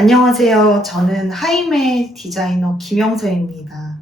안녕하세요. 저는 하이메 디자이너 김영서입니다.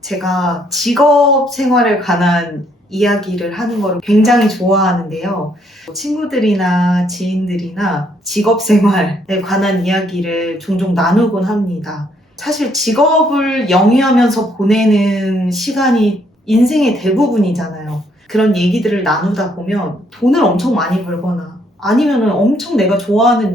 제가 직업 생활에 관한 이야기를 하는 걸 굉장히 좋아하는데요. 친구들이나 지인들이나 직업 생활에 관한 이야기를 종종 나누곤 합니다. 사실 직업을 영위하면서 보내는 시간이 인생의 대부분이잖아요. 그런 얘기들을 나누다 보면 돈을 엄청 많이 벌거나 아니면은 엄청 내가 좋아하는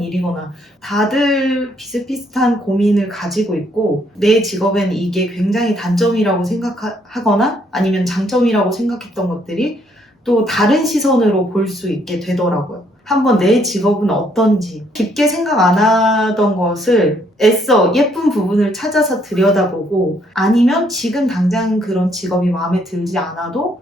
일이거나 다들 비슷비슷한 고민을 가지고 있고 내 직업에는 이게 굉장히 단점이라고 생각하거나 아니면 장점이라고 생각했던 것들이 또 다른 시선으로 볼 수 있게 되더라고요. 한번 내 직업은 어떤지 깊게 생각 안 하던 것을 애써 예쁜 부분을 찾아서 들여다보고 아니면 지금 당장 그런 직업이 마음에 들지 않아도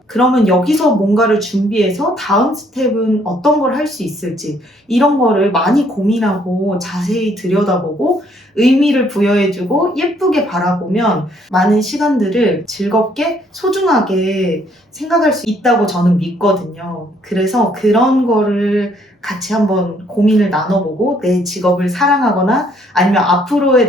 그러면 여기서 뭔가를 준비해서 다음 스텝은 어떤 걸 할 수 있을지 이런 거를 많이 고민하고 자세히 들여다보고 의미를 부여해주고 예쁘게 바라보면 많은 시간들을 즐겁게 소중하게 생각할 수 있다고 저는 믿거든요. 그래서 그런 거를 같이 한번 고민을 나눠보고 내 직업을 사랑하거나 아니면 앞으로의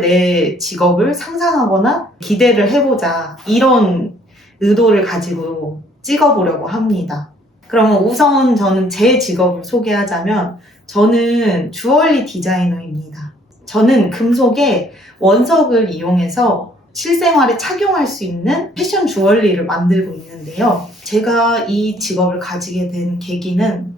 내 직업을 상상하거나 기대를 해보자. 이런 의도를 가지고 찍어보려고 합니다. 그러면 우선 저는 제 직업을 소개하자면 저는 주얼리 디자이너입니다. 저는 금속에 원석을 이용해서 실생활에 착용할 수 있는 패션 주얼리를 만들고 있는데요. 제가 이 직업을 가지게 된 계기는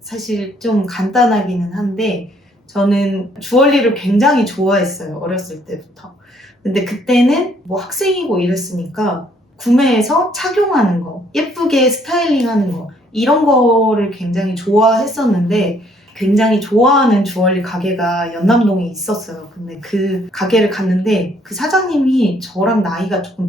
사실 좀 간단하기는 한데 저는 주얼리를 굉장히 좋아했어요. 어렸을 때부터. 근데 그때는 뭐 학생이고 이랬으니까 구매해서 착용하는 거, 예쁘게 스타일링 하는 거, 이런 거를 굉장히 좋아했었는데 굉장히 좋아하는 주얼리 가게가 연남동에 있었어요. 근데 그 가게를 갔는데 그 사장님이 저랑 나이가 조금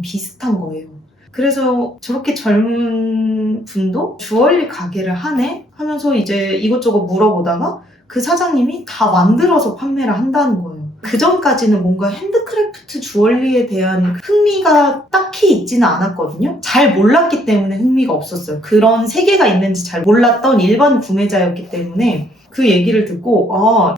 비슷한 거예요. 그래서 저렇게 젊은 분도 주얼리 가게를 하네? 하면서 이제 이것저것 물어보다가 그 사장님이 다 만들어서 판매를 한다는 거예요. 그 전까지는 뭔가 핸드크래프트 주얼리에 대한 흥미가 딱히 있지는 않았거든요. 잘 몰랐기 때문에 흥미가 없었어요. 그런 세계가 있는지 잘 몰랐던 일반 구매자였기 때문에 그 얘기를 듣고, 아,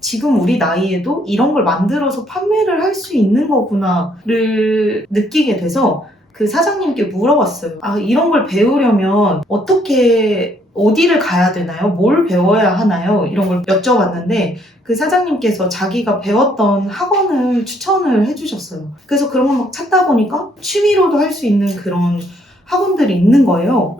지금 우리 나이에도 이런 걸 만들어서 판매를 할 수 있는 거구나를 느끼게 돼서 그 사장님께 물어봤어요. 아, 이런 걸 배우려면 어떻게, 어디를 가야 되나요? 뭘 배워야 하나요? 이런 걸 여쭤봤는데 그 사장님께서 자기가 배웠던 학원을 추천을 해주셨어요. 그래서 그런 걸 막 찾다 보니까 취미로도 할 수 있는 그런 학원들이 있는 거예요.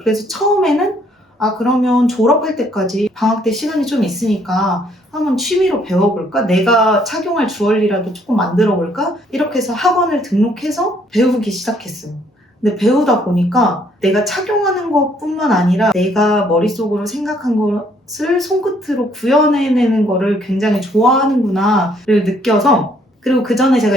그래서 처음에는 아, 그러면 졸업할 때까지 방학 때 시간이 좀 있으니까 한번 취미로 배워볼까? 내가 착용할 주얼리라도 조금 만들어 볼까? 이렇게 해서 학원을 등록해서 배우기 시작했어요. 근데 배우다 보니까 내가 착용하는 것 뿐만 아니라 내가 머릿속으로 생각한 것을 손끝으로 구현해내는 거를 굉장히 좋아하는구나를 느껴서 그리고 그 전에 제가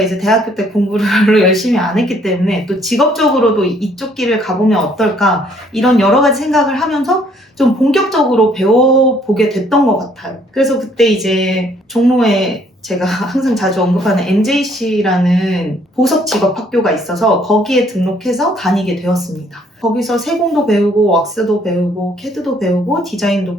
이제 대학교 때 공부를 열심히 안 했기 때문에 또 직업적으로도 이쪽 길을 가보면 어떨까 이런 여러 가지 생각을 하면서 좀 본격적으로 배워보게 됐던 것 같아요. 그래서 그때 이제 종로에 제가 항상 자주 언급하는 MJC라는 보석 직업 학교가 있어서 거기에 등록해서 다니게 되었습니다. 거기서 세공도 배우고 왁스도 배우고 캐드도 배우고 디자인도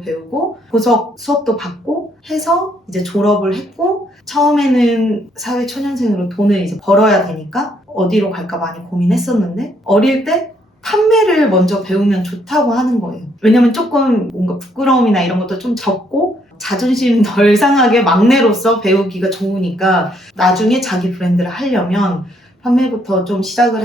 배우고 보석 수업도 받고 해서 이제 졸업을 했고 처음에는 사회 초년생으로 돈을 이제 벌어야 되니까 어디로 갈까 많이 고민했었는데 어릴 때 판매를 먼저 배우면 좋다고 하는 거예요. 왜냐면 조금 뭔가 부끄러움이나 이런 것도 좀 적고 자존심 덜 상하게 막내로서 배우기가 좋으니까 나중에 자기 브랜드를 하려면 판매부터 좀 시작을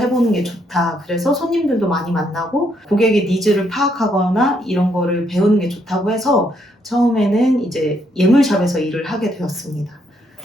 해보는 게 좋다. 그래서 손님들도 많이 만나고 고객의 니즈를 파악하거나 이런 거를 배우는 게 좋다고 해서 처음에는 이제 예물샵에서 일을 하게 되었습니다.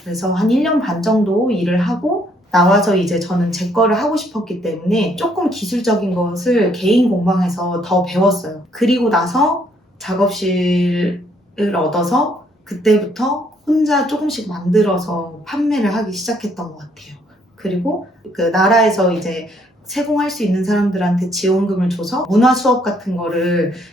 그래서 한 1년 반 정도 일을 하고 나와서 이제 저는 제 거를 하고 싶었기 때문에 조금 기술적인 것을 개인 공방에서 더 배웠어요. 그리고 나서 작업실 을 얻어서 그때부터 혼자 조금씩 만들어서 판매를 하기 시작했던 것 같아요. 그리고 그 나라에서 이제 세공할 수 있는 사람들한테 지원금을 줘서 문화 수업 같은 거를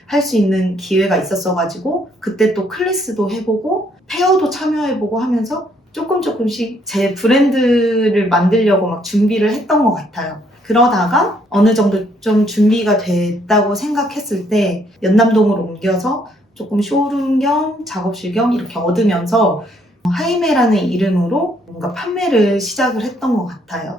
할 수 있는 기회가 있었어가지고 그때 또 클래스도 해보고 페어도 참여해보고 하면서 조금 조금씩 제 브랜드를 만들려고 막 준비를 했던 것 같아요. 그러다가 어느 정도 좀 준비가 됐다고 생각했을 때 연남동으로 옮겨서 조금 쇼룸 겸 작업실 겸 이렇게 얻으면서 하이메라는 이름으로 뭔가 판매를 시작을 했던 것 같아요.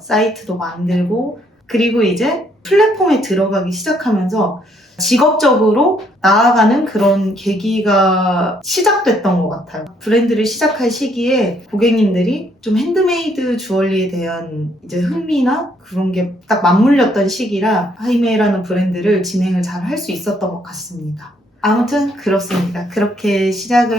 사이트도 만들고 그리고 이제 플랫폼에 들어가기 시작하면서 직업적으로 나아가는 그런 계기가 시작됐던 것 같아요. 브랜드를 시작할 시기에 고객님들이 좀 핸드메이드 주얼리에 대한 이제 흥미나 그런 게 딱 맞물렸던 시기라 하이메라는 브랜드를 진행을 잘 할 수 있었던 것 같습니다. 아무튼 그렇습니다. 그렇게 시작을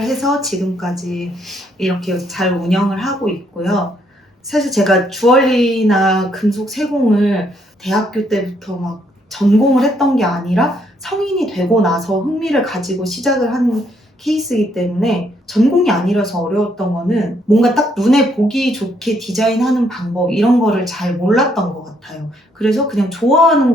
해서 지금까지 이렇게 잘 운영을 하고 있고요. 사실 제가 주얼리나 금속 세공을 대학교 때부터 막 전공을 했던 게 아니라 성인이 되고 나서 흥미를 가지고 시작을 한 케이스이기 때문에 전공이 아니라서 어려웠던 거는 뭔가 딱 눈에 보기 좋게 디자인하는 방법 이런 거를 잘 몰랐던 것 같아요. 그래서 그냥 좋아하는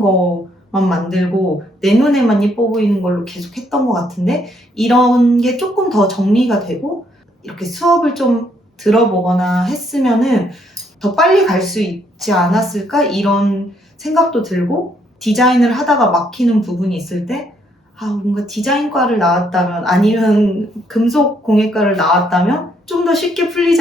거 만 만들고 내 눈에만 예뻐 보이는 걸로 계속 했던 것 같은데 이런 게 조금 더 정리가 되고 이렇게 수업을 좀 들어보거나 했으면은 더 빨리 갈 수 있지 않았을까 이런 생각도 들고 디자인을 하다가 막히는 부분이 있을 때 아, 뭔가 디자인과를 나왔다면 아니면 금속 공예과를 나왔다면 좀 더 쉽게 풀리지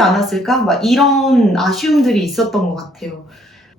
않았을까? 막 이런 아쉬움들이 있었던 것 같아요.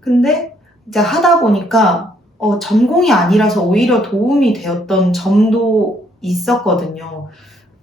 근데 이제 하다 보니까 어, 전공이 아니라서 오히려 도움이 되었던 점도 있었거든요.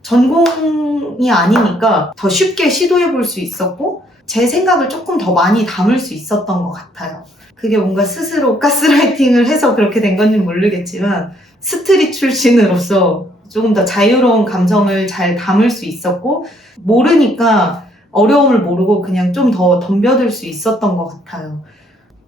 전공이 아니니까 더 쉽게 시도해 볼 수 있었고 제 생각을 조금 더 많이 담을 수 있었던 것 같아요. 그게 뭔가 스스로 가스라이팅을 해서 그렇게 된 건지 모르겠지만 스트릿 출신으로서 조금 더 자유로운 감정을 잘 담을 수 있었고 모르니까 어려움을 모르고 그냥 좀 더 덤벼들 수 있었던 것 같아요.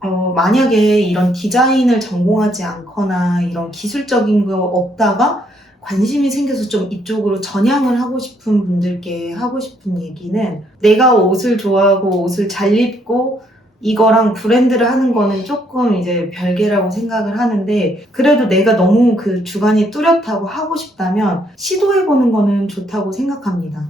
어, 만약에 이런 디자인을 전공하지 않거나 이런 기술적인 거 없다가 관심이 생겨서 좀 이쪽으로 전향을 하고 싶은 분들께 하고 싶은 얘기는 내가 옷을 좋아하고 옷을 잘 입고 이거랑 브랜드를 하는 거는 조금 이제 별개라고 생각을 하는데 그래도 내가 너무 그 주관이 뚜렷하고 하고 싶다면 시도해보는 거는 좋다고 생각합니다.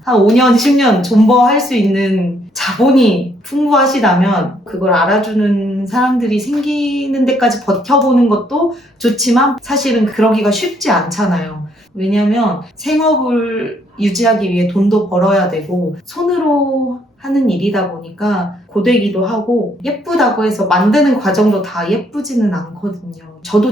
한 5년, 10년 존버할 수 있는 자본이 풍부하시다면 그걸 알아주는 사람들이 생기는 데까지 버텨보는 것도 좋지만 사실은 그러기가 쉽지 않잖아요. 왜냐면 생업을 유지하기 위해 돈도 벌어야 되고 손으로 하는 일이다 보니까 고되기도 하고 예쁘다고 해서 만드는 과정도 다 예쁘지는 않거든요. 저도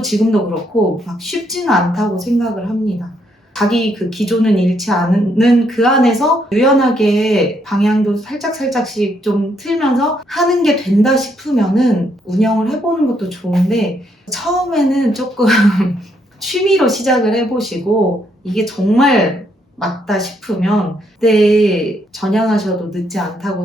지금도 그렇고 막 쉽지는 않다고 생각을 합니다. 자기 그 기조는 잃지 않는 그 안에서 유연하게 방향도 살짝살짝씩 좀 틀면서 하는 게 된다 싶으면은 운영을 해보는 것도 좋은데 처음에는 조금 취미로 시작을 해보시고 이게 정말 맞다 싶으면 그때 전향하셔도 늦지 않다고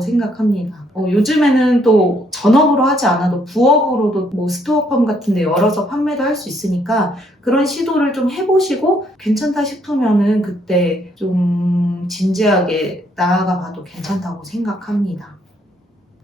생각합니다. 어, 요즘에는 또 전업으로 하지 않아도 부업으로도 뭐 스토어펌 같은 데 열어서 판매도 할 수 있으니까 그런 시도를 좀 해보시고 괜찮다 싶으면은 그때 좀 진지하게 나아가 봐도 괜찮다고 생각합니다.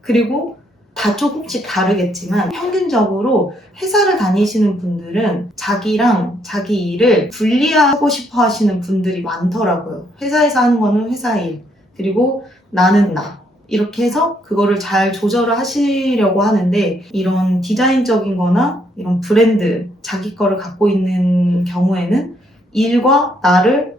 그리고 다 조금씩 다르겠지만 평균적으로 회사를 다니시는 분들은 자기랑 자기 일을 분리하고 싶어 하시는 분들이 많더라고요. 회사에서 하는 거는 회사 일, 그리고 나는 나. 이렇게 해서 그거를 잘 조절을 하시려고 하는데 이런 디자인적인 거나 이런 브랜드, 자기 거를 갖고 있는 경우에는 일과 나를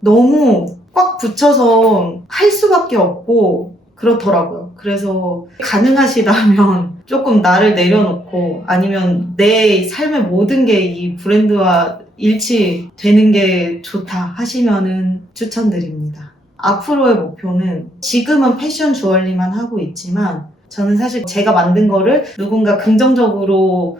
너무 꽉 붙여서 할 수밖에 없고 그렇더라고요. 그래서 가능하시다면 조금 나를 내려놓고 아니면 내 삶의 모든 게 이 브랜드와 일치되는 게 좋다 하시면은 추천드립니다. 앞으로의 목표는 지금은 패션 주얼리만 하고 있지만 저는 사실 제가 만든 거를 누군가 긍정적으로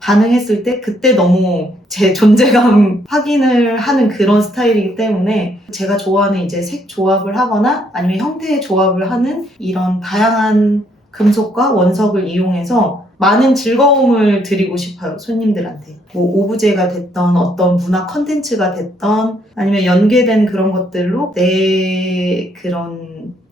반응했을 때 그때 너무 제 존재감 확인을 하는 그런 스타일이기 때문에 제가 좋아하는 이제 색 조합을 하거나 아니면 형태의 조합을 하는 이런 다양한 금속과 원석을 이용해서 많은 즐거움을 드리고 싶어요, 손님들한테. 뭐, 오브제가 됐던 어떤 문화 컨텐츠가 됐던 아니면 연계된 그런 것들로 내 그런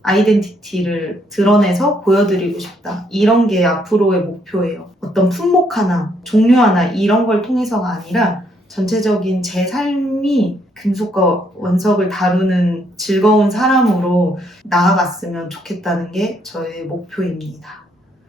아이덴티티를 드러내서 보여드리고 싶다. 이런 게 앞으로의 목표예요. 어떤 품목 하나, 종류 하나, 이런 걸 통해서가 아니라 전체적인 제 삶이 금속과 원석을 다루는 즐거운 사람으로 나아갔으면 좋겠다는 게 저의 목표입니다.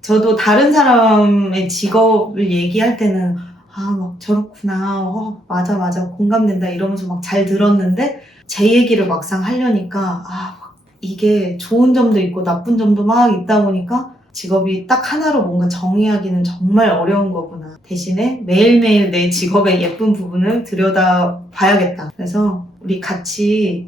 저도 다른 사람의 직업을 얘기할 때는 아, 막 저렇구나. 어, 맞아, 맞아. 공감된다. 이러면서 막 잘 들었는데 제 얘기를 막상 하려니까 아, 이게 좋은 점도 있고 나쁜 점도 막 있다 보니까 직업이 딱 하나로 뭔가 정의하기는 정말 어려운 거구나. 대신에 매일매일 내 직업의 예쁜 부분을 들여다 봐야겠다. 그래서 우리 같이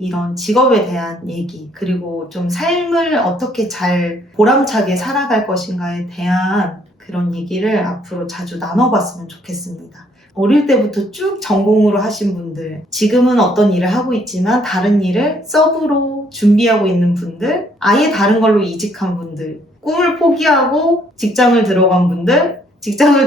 이런 직업에 대한 얘기, 그리고 좀 삶을 어떻게 잘 보람차게 살아갈 것인가에 대한 그런 얘기를 앞으로 자주 나눠봤으면 좋겠습니다. 어릴 때부터 쭉 전공으로 하신 분들, 지금은 어떤 일을 하고 있지만 다른 일을 서브로 준비하고 있는 분들, 아예 다른 걸로 이직한 분들, 꿈을 포기하고 직장을 들어간 분들, 직장을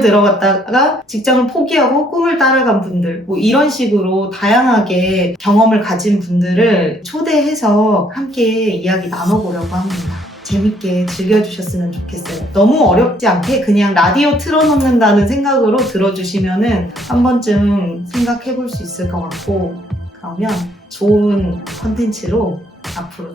들어갔다가 직장을 포기하고 꿈을 따라간 분들, 뭐 이런 식으로 다양하게 경험을 가진 분들을 초대해서 함께 이야기 나눠보려고 합니다. 재밌게 즐겨주셨으면 좋겠어요. 너무 어렵지 않게 그냥 라디오 틀어놓는다는 생각으로 들어주시면은 한 번쯤 생각해 볼 수 있을 것 같고, 그러면 좋은 컨텐츠로 앞으로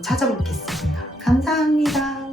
찾아뵙겠습니다. 감사합니다.